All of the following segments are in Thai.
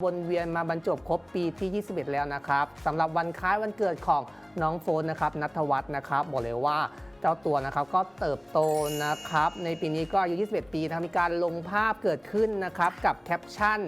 วนเวียนมาบรรจบครบปีที่ 21 แล้วนะครับสำหรับวันคล้ายวันเกิดของน้องโฟนนะครับนัทวัฒน์นะครับบอกเลยว่าเจ้าตัวนะครับก็เติบโตนะครับ ในปีนี้ก็อายุ 21 ปีนะครับมีการลงภาพเกิดขึ้นนะครับกับแคปชั่น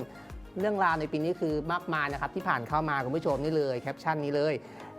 เรื่องราวในปีนี้คือมากมายนะครับที่ผ่านเข้ามาคุณผู้ชมนี่เลยแคปชั่นนี้เลย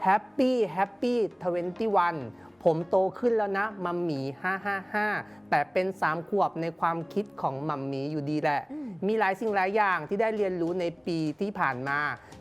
Happy Happy 21 ผมโตขึ้นแล้วนะมัมหมี555 แต่เป็น 3 ขวบในความคิดของมัมหมีอยู่ดีแหละ มีหลายสิ่งหลายอย่างที่ได้เรียนรู้ในปีที่ผ่านมา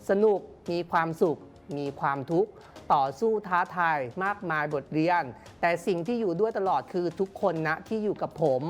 สนุกมีความสุข มีความทุกข์ต่อสู้ท้าทายมากมายบทเรียน แต่สิ่งที่อยู่ด้วยตลอดคือทุกคนนะที่อยู่กับผม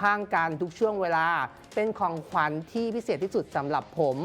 ข้างกันทุกช่วงเวลา เป็นของขวัญที่พิเศษที่สุดสำหรับผม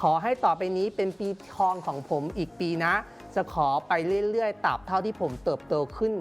ขอให้ต่อไปนี้เป็นปีทองของผมอีกปีนะ จะขอไปเรื่อยๆตราบเท่าที่ผมเติบโตขึ้น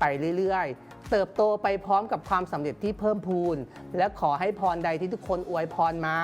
ไปเรื่อยๆ เติบโตไปพร้อมกับความสำเร็จที่เพิ่มพูน และขอให้พรใดที่ทุกคนอวยพรมา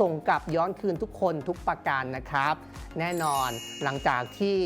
ส่งกลับย้อนคืนทุกคนทุกประการนะครับ แน่นอนหลังจากที่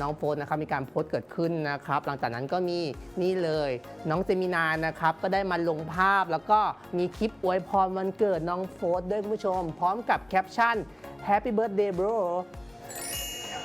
น้องโฟนนะครับมีการโพสต์เกิดขึ้นนะครับ หลังจากนั้นก็มีนี่เลย น้องเจมินานะครับ ก็ได้มาลงภาพแล้วก็มีคลิปอวยพรวันเกิดน้องโฟนด้วยคุณผู้ชม พร้อมกับแคปชั่น Happy Birthday bro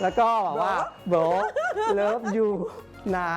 แล้วก็บอกว่า bro love you นะ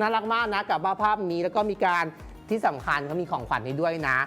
น่ารักมากนะกับว่าภาพนี้แล้วก็มีการที่สำคัญเขามีของขวัญให้ด้วยนะ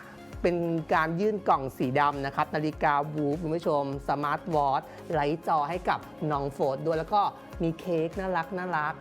เป็นการยื่นกล่องสีดำนะครับ นาฬิกาบูคุณผู้ชมสมาร์ทวอทไลท์จอให้กับน้องโฟดด้วยแล้วก็มีเค้กน่ารักน่ารัก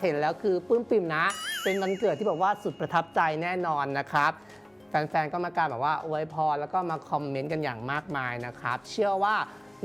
เห็นแล้วคือปลื้มปิ่มนะ เป็นวันเกิดที่แบบว่าสุดประทับใจแน่นอนนะครับแฟนๆ ก็มาการแบบว่าอวยพรแล้วก็มาคอมเมนต์กันอย่างมากมายนะครับ เชื่อว่า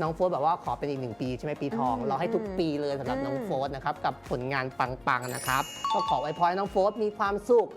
น้องโฟสแบบว่าขอเป็นอีกหนึ่งปีใช่ไหมปีทอง อืมเราให้ทุกปีเลยสำหรับอืมน้องโฟสนะครับกับผลงานปังๆนะครับก็ขออวยพรให้น้องโฟสมีความสุข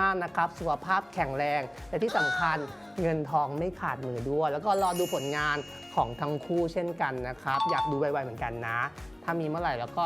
มากๆนะครับสุขภาพแข็งแรง และที่สำคัญเงินทองไม่ขาดมือด้วย แล้วก็รอดูผลงานของทั้งคู่เช่นกันนะครับ อยากดูไวๆเหมือนกันนะ ถ้ามีเมื่อไหร่แล้วก็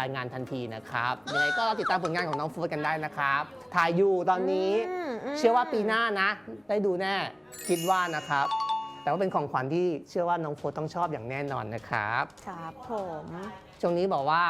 รายงานทันทีนะครับยังไงก็ติดตามผลงานของน้องโฟร์กันได้นะครับถ่ายอยู่ตอนนี้มมเชื่อว่าปีหน้านะ ได้ดูแน่คิดว่านะครับ แต่ว่าเป็นของขวัญที่เชื่อว่าน้องโฟร์ต้องชอบอย่างแน่นอนนะครับ ครับผมช่วงนี้บอกว่า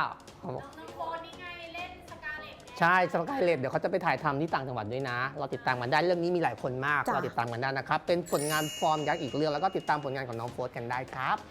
น้องโฟนนี่ไงเล่นสกาเลตไงใช่สกายเลดเดี๋ยวเขาจะไปถ่ายทำที่ต่างจังหวัดด้วยนะ เราติดตามกันได้เรื่องนี้มีหลายคนมาก จ้ะ เราติดตามกันได้นะครับ เป็นผลงานฟอร์มยักษ์อีกเรื่องแล้วก็ติดตามผลงานของน้องโฟร์กันได้ครับ